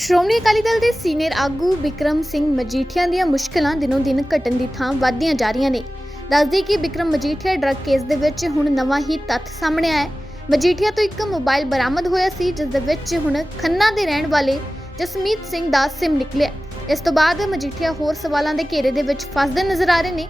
ਸ਼੍ਰੋਮਣੀ ਅਕਾਲੀ ਦਲ ਦੇ ਸੀਨੀਅਰ ਆਗੂ ਵਿਕਰਮ ਸਿੰਘ ਮਜੀਠੀਆ ਦੀਆਂ ਮੁਸ਼ਕਲਾਂ ਦਿਨੋਂ ਦਿਨ ਘਟਣ ਦੀ ਥਾਂ ਵਧਦੀਆਂ ਜਾ ਰਹੀਆਂ ਨੇ। ਦੱਸਦੀ ਕਿ ਵਿਕਰਮ ਮਜੀਠੀਆ ਡਰੱਗ ਕੇਸ ਦੇ ਵਿੱਚ ਹੁਣ ਨਵਾਂ ਹੀ ਤੱਥ ਸਾਹਮਣੇ ਆਇਆ ਹੈ। ਮਜੀਠੀਆ ਤੋਂ ਇੱਕ ਮੋਬਾਈਲ ਬਰਾਮਦ ਹੋਇਆ ਸੀ, ਜਿਸ ਦੇ ਵਿੱਚ ਹੁਣ ਖੰਨਾ ਦੇ ਰਹਿਣ ਵਾਲੇ ਜਸਮੀਤ ਸਿੰਘ ਦਾ ਸਿਮ ਨਿਕਲਿਆ ਇਸ ਤੋਂ ਬਾਅਦ ਮਜੀਠੀਆ ਹੋਰ ਸਵਾਲਾਂ ਦੇ ਘੇਰੇ ਦੇ ਵਿੱਚ ਫਸਦੇ ਨਜ਼ਰ ਆ ਰਹੇ ਨੇ।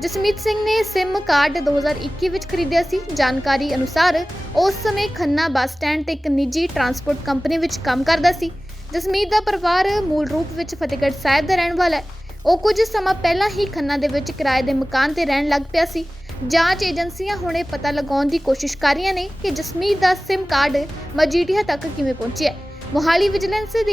ਜਸਮੀਤ ਸਿੰਘ ਨੇ ਸਿਮ ਕਾਰਡ 2021 ਵਿੱਚ ਖਰੀਦਿਆ ਸੀ। ਜਾਣਕਾਰੀ ਅਨੁਸਾਰ ਉਸ ਸਮੇਂ ਖੰਨਾ ਬੱਸ ਸਟੈਂਡ ਤੇ ਇੱਕ ਨਿੱਜੀ ਟਰਾਂਸਪੋਰਟ ਕੰਪਨੀ ਵਿੱਚ ਕੰਮ ਕਰਦਾ ਸੀ। ਜਸਮੀਤ ਦਾ ਪਰਿਵਾਰ ਮੂਲ ਰੂਪ ਵਿੱਚ ਫਤਿਹਗੜ੍ਹ ਸਾਹਿਬ ਦਾ ਰਹਿਣ ਵਾਲਾ ਹੈ। ਉਹ ਕੁਝ ਸਮਾਂ ਪਹਿਲਾਂ ਹੀ ਖੰਨਾ ਦੇ ਵਿੱਚ ਕਿਰਾਏ ਦੇ ਮਕਾਨ ਤੇ ਰਹਿਣ ਲੱਗ ਪਿਆ ਸੀ। ਜਾਂਚ ਏਜੰਸੀਆਂ ਹੁਣੇ ਪਤਾ ਲਗਾਉਣ ਦੀ ਕੋਸ਼ਿਸ਼ ਕਰ ਰਹੀਆਂ ਨੇ ਕਿ ਜਸਮੀਤ ਦਾ ਸਿਮ ਕਾਰਡ ਮਜੀਠੀਆ ਤੱਕ ਕਿਵੇਂ ਪਹੁੰਚਿਆ ਮੋਹਾਲੀ ਵਿਜੀਲੈਂਸ ਦੀ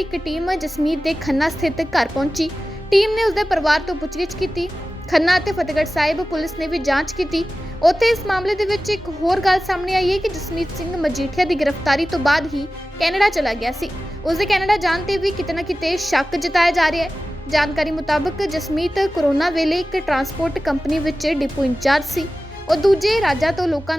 ਇੱਕ ਟੀਮ ਜਸਮੀਤ ਦੇ ਖੰਨਾ ਸਥਿਤ ਘਰ ਪਹੁੰਚੀ। ਟੀਮ ਨੇ ਉਸਦੇ ਪਰਿਵਾਰ ਤੋਂ ਪੁੱਛਗਿੱਛ ਕੀਤੀ। ਖੰਨਾ ਅਤੇ ਫਤਿਹਗੜ੍ਹ ਸਾਹਿਬ ਪੁਲਿਸ ਨੇ ਵੀ ਜਾਂਚ ਕੀਤੀ। ਉੱਥੇ ਇਸ ਮਾਮਲੇ ਦੇ ਵਿੱਚ ਇੱਕ ਹੋਰ ਗੱਲ ਸਾਹਮਣੇ ਆਈ ਹੈ ਕਿ ਜਸਮੀਤ ਸਿੰਘ ਮਜੀਠੀਆ ਦੀ ਗ੍ਰਿਫਤਾਰੀ ਤੋਂ ਬਾਅਦ ਹੀ ਕੈਨੇਡਾ ਚਲਾ ਗਿਆ ਸੀ। ਉਸ ਦੇ ਕੈਨੇਡਾ ਜਾਣ ਤੇ ਵੀ ਕਿਤੇ ਨਾ ਕਿਤੇ ਸ਼ੱਕ ਜਤਾਇਆ ਜਾ ਰਿਹਾ ਹੈ। ਜਾਣਕਾਰੀ ਮੁਤਾਬਕ ਜਸਮੀਤ ਕੋਰੋਨਾ ਵੇਲੇ ਇੱਕ ਟਰਾਂਸਪੋਰਟ ਕੰਪਨੀ ਵਿੱਚ ਡਿਪੂ ਇੰਚਾਰਜ ਸੀ। ਉਹ ਦੂਜੇ ਰਾਜਾਂ ਤੋਂ ਲੋਕਾਂ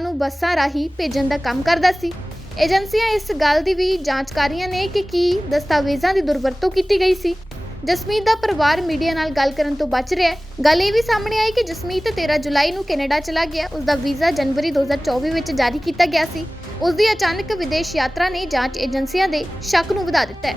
ਨੂੰ ਬੱਸਾਂ ਰਾਹੀਂ ਭੇਜਣ ਦਾ ਕੰਮ ਕਰਦਾ ਸੀ। ਏਜੰਸੀਆਂ ਇਸ ਗੱਲ ਦੀ ਵੀ ਜਾਂਚ ਕਰ ਰਹੀਆਂ ਨੇ ਕਿ ਕੀ ਦਸਤਾਵੇਜ਼ਾਂ ਦੀ ਦੁਰਵਰਤੋਂ ਕੀਤੀ ਗਈ ਸੀ। ਜਸਮੀਤ ਦਾ ਪਰਿਵਾਰ ਮੀਡੀਆ ਨਾਲ ਗੱਲ ਕਰਨ ਤੋਂ ਬਚ ਰਿਹਾ ਹੈ। ਗੱਲ ਇਹ ਵੀ ਸਾਹਮਣੇ ਆਈ ਕਿ ਜਸਮੀਤ 13 ਜੁਲਾਈ ਨੂੰ ਕੈਨੇਡਾ ਚਲਾ ਗਿਆ। ਉਸ ਦਾ ਵੀਜ਼ਾ ਜਨਵਰੀ 2024 ਵਿੱਚ ਜਾਰੀ ਕੀਤਾ ਗਿਆ ਸੀ। ਉਸ ਦੀ ਅਚਾਨਕ ਵਿਦੇਸ਼ ਯਾਤਰਾ ਨੇ ਜਾਂਚ ਏਜੰਸੀਆਂ ਦੇ ਸ਼ੱਕ ਨੂੰ ਵਧਾ ਦਿੱਤਾ ਹੈ।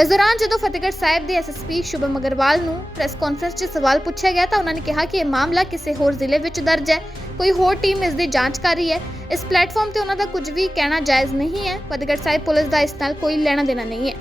ਇਸ ਦੌਰਾਨ ਜਦੋਂ ਫਤਿਹਗੜ੍ਹ ਸਾਹਿਬ ਦੇ ਐਸਐਸਪੀ ਸ਼ੁਭਮ ਅਗਰਵਾਲ ਨੂੰ ਪ੍ਰੈਸ ਕਾਨਫਰੰਸ 'ਚ ਸਵਾਲ ਪੁੱਛਿਆ ਗਿਆ ਤਾਂ ਉਹਨਾਂ ਨੇ ਕਿਹਾ ਕਿ ਇਹ ਮਾਮਲਾ ਕਿਸੇ ਹੋਰ ਜ਼ਿਲ੍ਹੇ ਵਿੱਚ ਦਰਜ ਹੈ। ਕੋਈ ਹੋਰ ਟੀਮ ਇਸ ਦੀ ਜਾਂਚ ਕਰ ਰਹੀ ਹੈ। ਇਸ ਪਲੇਟਫਾਰਮ ਤੇ ਉਹਨਾਂ ਦਾ ਕੁਝ ਵੀ ਕਹਿਣਾ ਜਾਇਜ਼ ਨਹੀਂ ਹੈ। ਫਤਿਹਗੜ੍ਹ ਸਾਹਿਬ ਪੁਲਿਸ ਦਾ ਇਸ ਨਾਲ ਕੋਈ ਲੈਣਾ ਦੇਣਾ ਨਹੀਂ ਹੈ।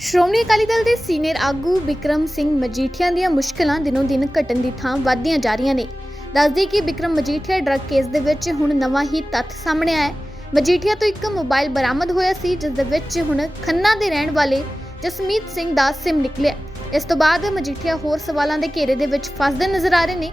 ਸ਼੍ਰੋਮਣੀ ਅਕਾਲੀ ਦਲ ਦੇ ਸੀਨੀਅਰ ਆਗੂ ਵਿਕਰਮ ਸਿੰਘ ਮਜੀਠੀਆ ਦੀਆਂ ਮੁਸ਼ਕਲਾਂ ਦਿਨੋਂ ਦਿਨ ਘਟਣ ਦੀ ਥਾਂ ਵਧਦੀਆਂ ਜਾ ਰਹੀਆਂ ਨੇ। ਦੱਸਦੀ ਕਿ ਵਿਕਰਮ ਮਜੀਠੀਆ ਡਰੱਗ ਕੇਸ ਦੇ ਵਿੱਚ ਹੁਣ ਨਵਾਂ ਹੀ ਤੱਥ ਸਾਹਮਣੇ ਆਇਆ ਹੈ। ਮਜੀਠੀਆ ਤੋਂ ਇੱਕ ਮੋਬਾਈਲ ਬਰਾਮਦ ਹੋਇਆ ਸੀ, ਜਿਸ ਦੇ ਵਿੱਚ ਹੁਣ ਖੰਨਾ ਦੇ ਰਹਿਣ ਵਾਲੇ ਜਸਮੀਤ ਸਿੰਘ ਦਾ ਸਿਮ ਨਿਕਲਿਆ ਇਸ ਤੋਂ ਬਾਅਦ ਮਜੀਠੀਆ ਹੋਰ ਸਵਾਲਾਂ ਦੇ ਘੇਰੇ ਦੇ ਵਿੱਚ ਫਸਦੇ ਨਜ਼ਰ ਆ ਰਹੇ ਨੇ।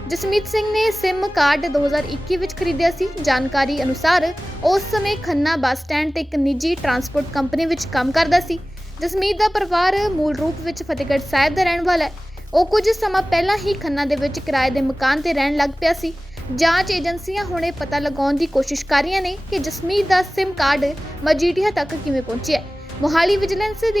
ਜਸਮੀਤ ਸਿੰਘ ਨੇ ਸਿਮ ਕਾਰਡ 2021 ਵਿੱਚ ਖਰੀਦਿਆ ਸੀ। ਜਾਣਕਾਰੀ ਅਨੁਸਾਰ ਉਸ ਸਮੇਂ ਖੰਨਾ ਬੱਸ ਸਟੈਂਡ ਤੇ ਇੱਕ ਨਿੱਜੀ ਟਰਾਂਸਪੋਰਟ ਕੰਪਨੀ ਵਿੱਚ ਕੰਮ ਕਰਦਾ ਸੀ। ਜਸਮੀਤ ਦਾ ਪਰਿਵਾਰ ਮੂਲ ਰੂਪ ਵਿੱਚ ਫਤਿਹਗੜ੍ਹ ਸਾਹਿਬ ਦਾ ਰਹਿਣ ਵਾਲਾ ਹੈ। ਉਹ ਕੁਝ ਸਮਾਂ ਪਹਿਲਾਂ ਹੀ ਖੰਨਾ ਦੇ ਵਿੱਚ ਕਿਰਾਏ ਦੇ ਮਕਾਨ ਤੇ ਰਹਿਣ ਲੱਗ ਪਿਆ ਸੀ। ਜਾਂਚ ਏਜੰਸੀਆਂ ਹੁਣੇ ਪਤਾ ਲਗਾਉਣ ਦੀ ਕੋਸ਼ਿਸ਼ ਕਰ ਰਹੀਆਂ ਨੇ ਕਿ ਜਸਮੀਤ ਦਾ ਸਿਮ ਕਾਰਡ ਮਜੀਠੀਆ ਤੱਕ ਕਿਵੇਂ ਪਹੁੰਚਿਆ ਮੋਹਾਲੀ ਵਿਜੀਲੈਂਸ ਦੀ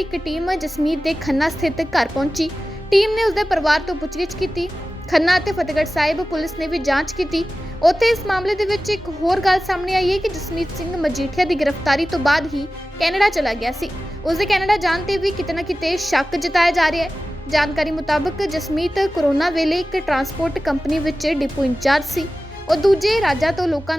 ਇੱਕ ਟੀਮ ਜਸਮੀਤ ਦੇ ਖੰਨਾ ਸਥਿਤ ਘਰ ਪਹੁੰਚੀ। ਟੀਮ ਨੇ ਉਸਦੇ ਪਰਿਵਾਰ ਤੋਂ ਪੁੱਛਗਿੱਛ ਕੀਤੀ। ਖੰਨਾ ਅਤੇ ਫਤਿਹਗੜ੍ਹ ਸਾਹਿਬ ਪੁਲਿਸ ਨੇ ਵੀ ਜਾਂਚ ਕੀਤੀ। ਉੱਥੇ ਇਸ ਮਾਮਲੇ ਦੇ ਵਿੱਚ ਇੱਕ ਹੋਰ ਗੱਲ ਸਾਹਮਣੇ ਆਈ ਹੈ ਕਿ ਜਸਮੀਤ ਸਿੰਘ ਮਜੀਠੀਆ ਦੀ ਗ੍ਰਿਫਤਾਰੀ ਤੋਂ ਬਾਅਦ ਹੀ ਕੈਨੇਡਾ ਚਲਾ ਗਿਆ ਸੀ। ਉਸ ਦੇ ਕੈਨੇਡਾ ਜਾਣ ਤੇ ਵੀ ਕਿਤੇ ਨਾ ਕਿਤੇ ਸ਼ੱਕ ਜਤਾਇਆ ਜਾ ਰਿਹਾ ਹੈ। ਜਾਣਕਾਰੀ ਮੁਤਾਬਕ ਜਸਮੀਤ ਕਰੋਨਾ ਵੇਲੇ ਇੱਕ ਟਰਾਂਸਪੋਰਟ ਕੰਪਨੀ ਵਿੱਚ ਡਿਪੂ ਇੰਚਾਰਜ ਸੀ। ਉਹ ਦੂਜੇ ਰਾਜਾਂ ਤੋਂ ਲੋਕਾਂ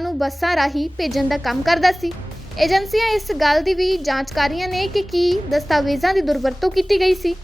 ਨੂੰ ਬੱਸਾਂ ਰਾਹੀਂ ਭੇਜਣ ਦਾ ਕੰਮ ਕਰਦਾ ਸੀ। ਏਜੰਸੀਆਂ ਇਸ ਗੱਲ ਦੀ ਵੀ ਜਾਂਚ ਕਰ ਰਹੀਆਂ ਨੇ ਕਿ ਕੀ ਦਸਤਾਵੇਜ਼ਾਂ ਦੀ ਦੁਰਵਰਤੋਂ ਕੀਤੀ ਗਈ ਸੀ।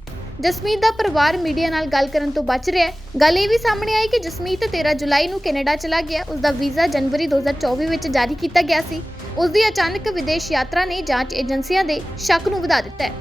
ਜਸਮੀਤ ਦਾ ਪਰਿਵਾਰ ਮੀਡੀਆ ਨਾਲ ਗੱਲ ਕਰਨ ਤੋਂ ਬਚ ਰਿਹਾ ਹੈ। ਗੱਲ ਇਹ ਵੀ ਸਾਹਮਣੇ ਆਈ ਕਿ ਜਸਮੀਤ 13 ਜੁਲਾਈ ਨੂੰ ਕੈਨੇਡਾ ਚਲਾ ਗਿਆ। ਉਸ ਦਾ ਵੀਜ਼ਾ ਜਨਵਰੀ 2024 ਵਿੱਚ ਜਾਰੀ ਕੀਤਾ ਗਿਆ ਸੀ। ਉਸ ਦੀ ਅਚਾਨਕ ਵਿਦੇਸ਼ ਯਾਤਰਾ ਨੇ ਜਾਂਚ ਏਜੰਸੀਆਂ ਦੇ ਸ਼ੱਕ ਨੂੰ ਵਧਾ ਦਿੱਤਾ ਹੈ।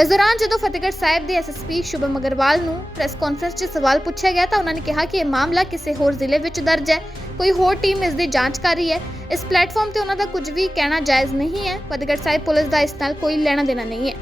ਇਸ ਦੌਰਾਨ ਜਦੋਂ ਫਤਿਹਗੜ੍ਹ ਸਾਹਿਬ ਦੇ ਐਸਐਸਪੀ ਸ਼ੁਭਮ ਅਗਰਵਾਲ ਨੂੰ ਪ੍ਰੈਸ ਕਾਨਫਰੰਸ 'ਚ ਸਵਾਲ ਪੁੱਛਿਆ ਗਿਆ ਤਾਂ ਉਹਨਾਂ ਨੇ ਕਿਹਾ ਕਿ ਇਹ ਮਾਮਲਾ ਕਿਸੇ ਹੋਰ ਜ਼ਿਲ੍ਹੇ ਵਿੱਚ ਦਰਜ ਹੈ। ਕੋਈ ਹੋਰ ਟੀਮ ਇਸ ਦੀ ਜਾਂਚ ਕਰ ਰਹੀ ਹੈ। ਇਸ ਪਲੇਟਫਾਰਮ ਤੇ ਉਹਨਾਂ ਦਾ ਕੁਝ ਵੀ ਕਹਿਣਾ ਜਾਇਜ਼ ਨਹੀਂ ਹੈ। ਫਤਿਹਗੜ੍ਹ ਸਾਹਿਬ ਪੁਲਿਸ ਦਾ ਇਸ ਨਾਲ ਕੋਈ ਲੈਣਾ ਦੇਣਾ ਨਹੀਂ ਹੈ।